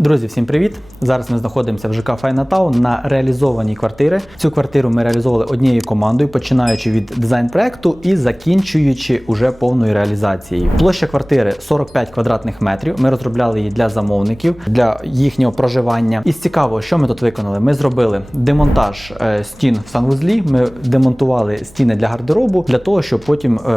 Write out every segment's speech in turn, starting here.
Друзі, всім привіт! Зараз ми знаходимося в ЖК Файна Таун на реалізованій квартири. Цю квартиру ми реалізовували однією командою, починаючи від дизайн проекту і закінчуючи уже повною реалізацією. Площа квартири 45 квадратних метрів. Ми розробляли її для замовників, для їхнього проживання. І з цікавого, що ми тут виконали? Ми зробили демонтаж е, стін в санвузлі. Ми демонтували стіни для гардеробу для того, щоб потім е,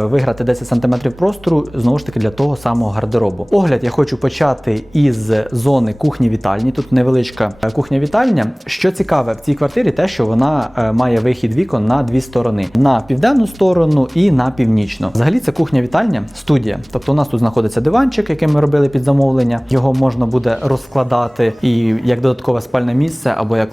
виграти 10 см простору знову ж таки для того самого гардеробу. Огляд я хочу почати із зони кухні-вітальні. Тут невеличка е, кухня-вітальня. Що цікаве в цій квартирі, те, що вона е, має вихід вікон на дві сторони: на південну сторону і на північну. Взагалі це кухня-вітальня, студія. Тобто у нас тут знаходиться диванчик, який ми робили під замовлення. Його можна буде розкладати і як додаткове спальне місце або як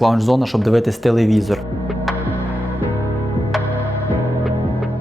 лаунж-зона, щоб дивитись телевізор.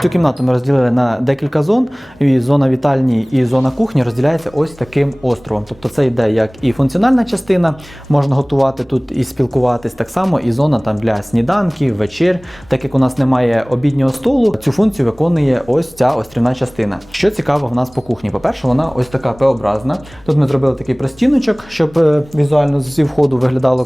Цю кімнату ми розділили на декілька зон. І зона вітальні і зона кухні розділяється ось таким островом. Тобто це йде як і функціональна частина, можна готувати тут і спілкуватись так само, і зона там для сніданків, вечір. Так як у нас немає обіднього столу, цю функцію виконує ось ця острівна частина. Що цікаво в нас по кухні? По-перше, вона ось така П-образна. Тут ми зробили такий простіночок, щоб е, візуально зі входу виглядало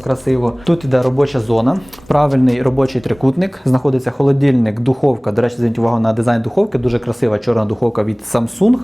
красиво. Тут іде робоча зона, правильний робочий трикутник. Знаходиться холодильник, духовка. До речі, зверніть увагу на дизайн духовки. Дуже красива чорна духовка від Samsung.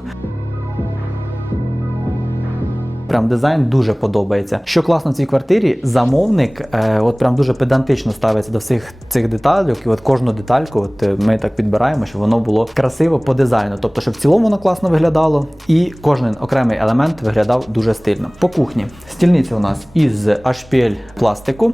Прям дизайн дуже подобається. Що класно в цій квартирі, замовник е, от прям дуже педантично ставиться до всіх цих деталей. І от кожну детальку от е, ми так підбираємо, щоб воно було красиво по дизайну. Тобто, щоб в цілому воно класно виглядало, і кожен окремий елемент виглядав дуже стильно. По кухні стільниця у нас із HPL пластику.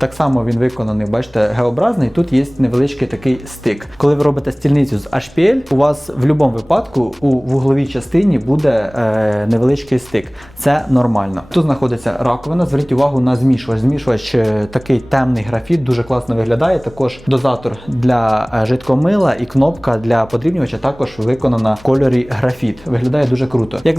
Так само він виконаний, бачите, геобразний. Тут є невеличкий такий стик. Коли ви робите стільницю з HPL, у вас в будь-якому випадку у вугловій частині буде е, невеличкий стик. Це нормально. Тут знаходиться раковина. Зверніть увагу на змішувач. Змішувач е, такий темний графіт, дуже класно виглядає. Також дозатор для е, жидкого і кнопка для подрібнювача також виконана в кольорі графіт. Виглядає дуже круто. Як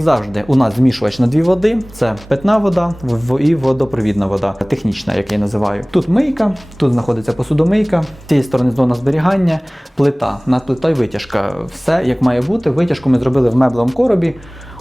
завжди, у нас змішувач на дві води: це питна вода і водопровідна вода, технічна, як я її називаю. Тут мийка, тут знаходиться посудомийка, з цієї сторони зона зберігання, плита, над плитою витяжка. Все як має бути. Витяжку ми зробили в меблевому коробі.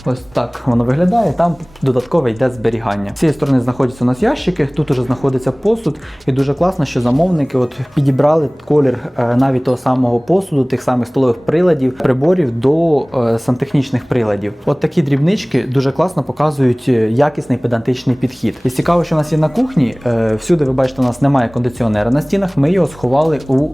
Ось так воно виглядає. Там додаткове йде зберігання. З цієї сторони знаходяться у нас ящики, тут уже знаходиться посуд, і дуже класно, що замовники от підібрали колір е, навіть того самого посуду, тих самих столових приладів, приборів до е, сантехнічних приладів. От такі дрібнички дуже класно показують е, якісний педантичний підхід. І цікаво, що у нас є на кухні. Всюди ви бачите, у нас немає кондиціонера на стінах. Ми його сховали у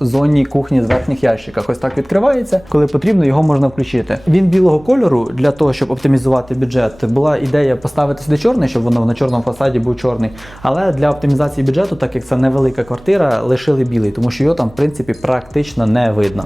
зоні кухні з верхніх ящиках. Ось так відкривається. Коли потрібно, його можна включити. Він білого кольору для того, щоб оптимізувати бюджет. Була ідея поставити сюди чорний, щоб воно на чорному фасаді був чорний. Але для оптимізації бюджету, так як це невелика квартира, лишили білий, тому що його там в принципі практично не видно.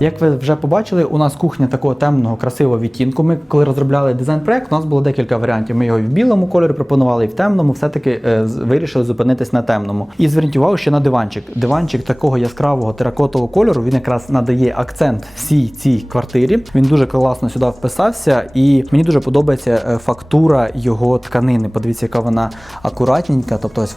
Як ви вже побачили, у нас кухня такого темного, красивого відтінку. Ми коли розробляли дизайн-проект, у нас було декілька варіантів. Ми його і в білому кольорі пропонували, і в темному. Все-таки е, вирішили зупинитись на темному. І зверніть ще на диванчик. Диванчик такого яскравого теракотового кольору. Він якраз надає акцент всій цій квартирі. Він дуже класно сюди вписався, і мені дуже подобається е, фактура його тканини. Подивіться, яка вона акуратненька. Тобто ось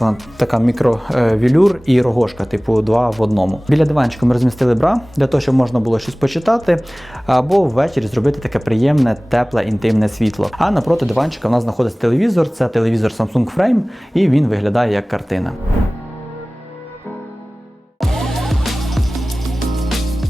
вона така мікровілюр і рогошка, типу два в одному. Біля диванчика ми розмістили бра для того, щоб можна було щось почитати, або ввечері зробити таке приємне, тепле, інтимне світло. А напроти диванчика в нас знаходиться телевізор. Це телевізор Samsung Frame, і він виглядає як картина.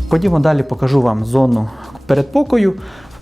Ходімо далі, покажу вам зону передпокою.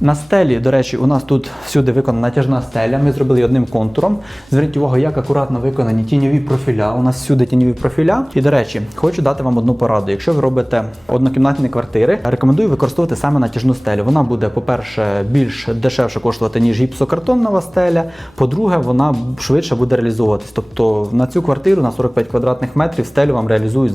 На стелі, до речі, у нас тут всюди виконана натяжна стеля. Ми зробили одним контуром. Зверніть увагу, як акуратно виконані тіньові профіля. У нас всюди тіньові профіля. І до речі, хочу дати вам одну пораду. Якщо ви робите однокімнатні квартири, рекомендую використовувати саме натяжну стелю. Вона буде, по-перше, більш дешевше коштувати, ніж гіпсокартоннова стеля. По-друге, вона швидше буде реалізовуватись. Тобто на цю квартиру на 45 квадратних метрів стелю вам реалізують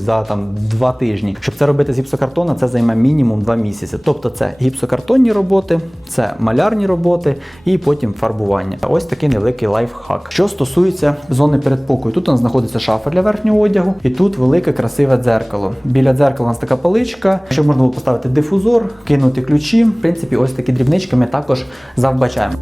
за там два тижні. Щоб це робити з гіпсокартона, це займе мінімум два місяці. Тобто це гіпсокартонні роботи, це малярні роботи і потім фарбування. Ось такий невеликий лайфхак. Що стосується зони передпокою, тут у нас знаходиться шафа для верхнього одягу, і тут велике красиве дзеркало. Біля дзеркала у нас така паличка, щоб можна було поставити дифузор, кинути ключі. В принципі, ось такі дрібнички ми також завбачаємо.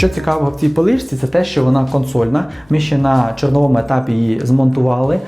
Що цікавого в цій поличці, це те, що вона консольна. Ми ще на чорновому етапі її змонтували,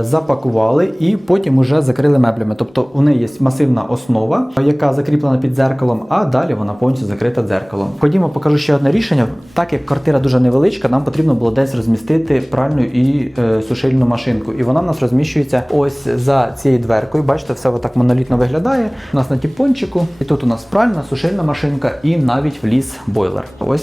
запакували і потім уже закрили меблями. Тобто у неї є масивна основа, яка закріплена під дзеркалом, а далі вона повністю закрита дзеркалом. Ходімо, покажу ще одне рішення. Так як квартира дуже невеличка, нам потрібно було десь розмістити пральну і е, сушильну машинку. І вона в нас розміщується ось за цією дверкою. Бачите, все отак монолітно виглядає. У нас на тіпончику. І тут у нас пральна, сушильна машинка і навіть вліз бойлер. Ось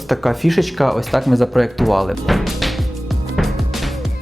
така фішечка, ось так ми запроєктували.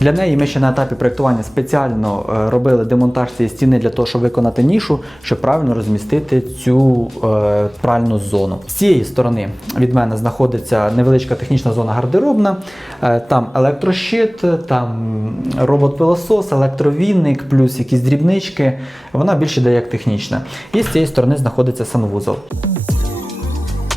Для неї ми ще на етапі проєктування спеціально е, робили демонтаж цієї стіни для того, щоб виконати нішу, щоб правильно розмістити цю е, пральну зону. З цієї сторони від мене знаходиться невеличка технічна зона гардеробна, е, там електрощит, там робот-пилосос, електровінник, плюс якісь дрібнички. Вона більше дає як технічна. І з цієї сторони знаходиться санвузол.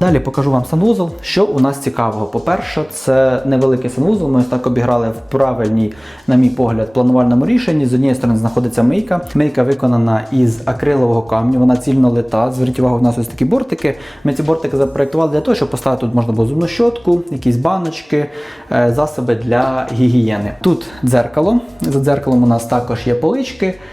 Далі покажу вам санвузол. Що у нас цікавого? По-перше, це невеликий санвузол. Ми так обіграли в правильній, на мій погляд, планувальному рішенні. З однієї сторони знаходиться мийка. Мийка виконана із акрилового камню, вона цільно лита. Зверніть увагу, у нас ось такі бортики. Ми ці бортики запроектували для того, щоб поставити тут можна було зубну щотку, якісь баночки, е, засоби для гігієни. Тут дзеркало. За дзеркалом у нас також є полички.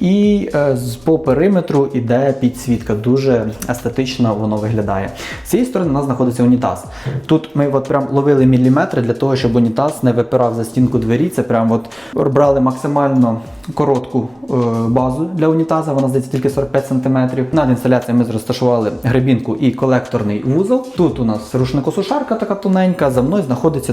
І е, по периметру іде підсвітка. Дуже естетично воно виглядає. З цієї сторони у нас знаходиться унітаз. Тут ми от прям ловили міліметри для того, щоб унітаз не випирав за стінку двері. Це прям от брали максимально коротку е, базу для унітаза. Вона здається тільки 45 см. Над інсталяцією ми розташували гребінку і колекторний вузол. Тут у нас рушникосушарка така тоненька. За мною знаходиться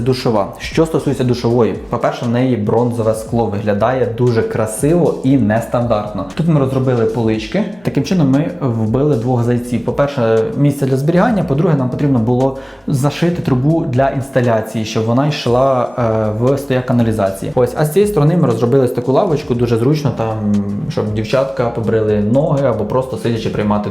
душова. Що стосується душової, по-перше, в неї бронзове скло виглядає дуже красиво і нестандартно. Тут ми розробили полички. Таким чином ми вбили двох зайців. По-перше, місце для зберігання. По-друге, нам потрібно було зашити трубу для інсталяції, щоб вона йшла е, в стояк каналізації. Ось, а з цієї сторони ми розробили таку лавочку, дуже зручно там, щоб дівчатка побрили ноги або просто сидячи приймати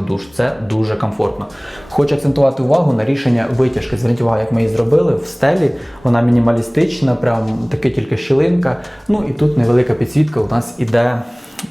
душ. Це дуже комфортно. Хочу акцентувати увагу на рішення витяжки. Зверніть увагу, як ми її зробили в стелі. Вона мінімалістична, прям таки тільки щілинка. Ну і тут невелика підсвітка у нас іде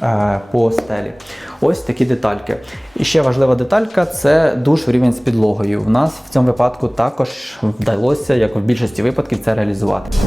е, по стелі. Ось такі детальки. І ще важлива деталька це душ в рівень з підлогою. У нас в цьому випадку також вдалося, як в більшості випадків, це реалізувати.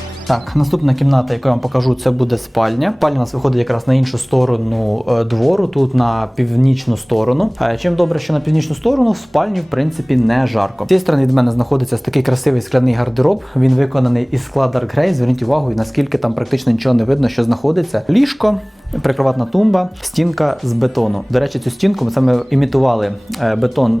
Так, наступна кімната, яку я вам покажу, це буде спальня. Спальня у нас виходить якраз на іншу сторону е, двору, тут на північну сторону. Чим добре, що на північну сторону в спальні, в принципі, не жарко. З цієї сторони від мене знаходиться такий красивий скляний гардероб. Він виконаний із скла Dark Grey. Зверніть увагу, наскільки там практично нічого не видно, що знаходиться. Ліжко. Прикроватна тумба, стінка з бетону. До речі, цю стінку ми саме імітували е, бетон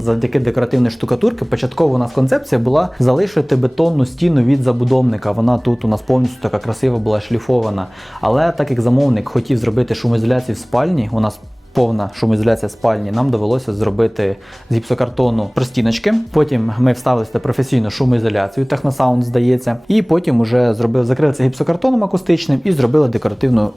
завдяки декоративної штукатурки. Початково у нас концепція була залишити бетонну стіну від забудовника. Вона тут у нас повністю така красива була шліфована. Але так як замовник хотів зробити шумоізоляцію в спальні, у нас повна шумоізоляція спальні, нам довелося зробити з гіпсокартону простіночки. Потім ми вставили сюди професійну шумоізоляцію, техносаунд здається. І потім уже зробив, закрили це гіпсокартоном акустичним і зробили декоративну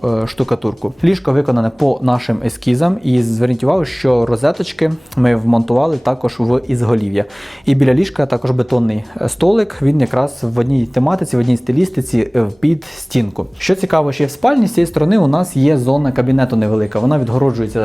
е, штукатурку. Ліжко виконане по нашим ескізам. І зверніть увагу, що розеточки ми вмонтували також в ізголів'я. І біля ліжка також бетонний е, столик. Він якраз в одній тематиці, в одній стилістиці е, під стінку. Що цікаво, ще в спальні з цієї сторони у нас є зона кабінету невелика. Вона відгороджується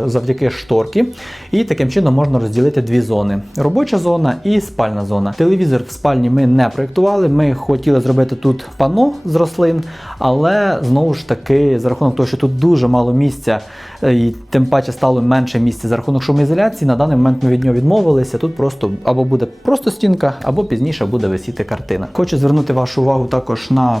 завдяки шторки, і таким чином можна розділити дві зони: робоча зона і спальна зона. Телевізор в спальні ми не проєктували. Ми хотіли зробити тут пано з рослин, але знову ж таки, за рахунок того, що тут дуже мало місця, е, і тим паче стало менше місця за рахунок шумоізоляції, на даний момент ми від нього відмовилися. Тут просто або буде просто стінка, або пізніше буде висіти картина. Хочу звернути вашу увагу також на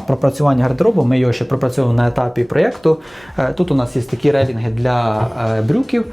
пропрацювання гардеробу. Ми його ще пропрацьовуємо на етапі проєкту. Е, Тут у нас є такі релінги для е, брюків.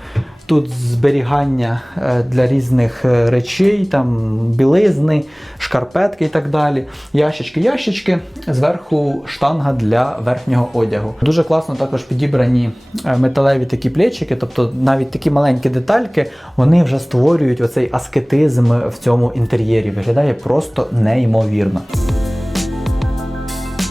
Тут зберігання е, для різних е, речей, там білизни, шкарпетки і так далі. Ящички, ящички, зверху штанга для верхнього одягу. Дуже класно також підібрані е, металеві такі плечики, тобто навіть такі маленькі детальки, вони вже створюють оцей аскетизм в цьому інтер'єрі. Виглядає просто неймовірно.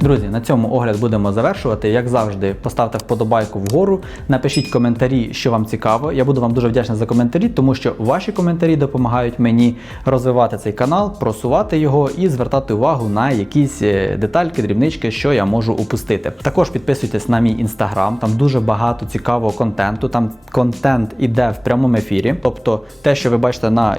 Друзі, на цьому огляд будемо завершувати. Як завжди, поставте вподобайку вгору, напишіть коментарі, що вам цікаво. Я буду вам дуже вдячний за коментарі, тому що ваші коментарі допомагають мені розвивати цей канал, просувати його і звертати увагу на якісь е, детальки, дрібнички, що я можу упустити. Також підписуйтесь на мій інстаграм, там дуже багато цікавого контенту. Там контент іде в прямому ефірі. Тобто, те, що ви бачите на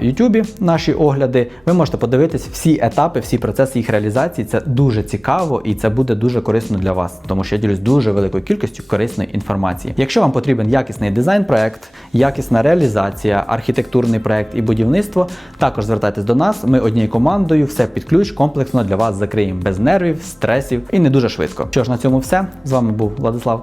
Ютубі, наші огляди, ви можете подивитись всі етапи, всі процеси їх реалізації. Це дуже цікаво і це буде дуже корисно для вас, тому що я ділюсь дуже великою кількістю корисної інформації. Якщо вам потрібен якісний дизайн-проект, якісна реалізація, архітектурний проект і будівництво, також звертайтесь до нас. Ми однією командою все під ключ комплексно для вас закриємо без нервів, стресів і не дуже швидко. Що ж на цьому все. З вами був Владислав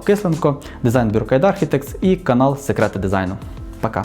Кисленко, дизайн бюро Кайд Architects і канал Секрети дизайну. Пока.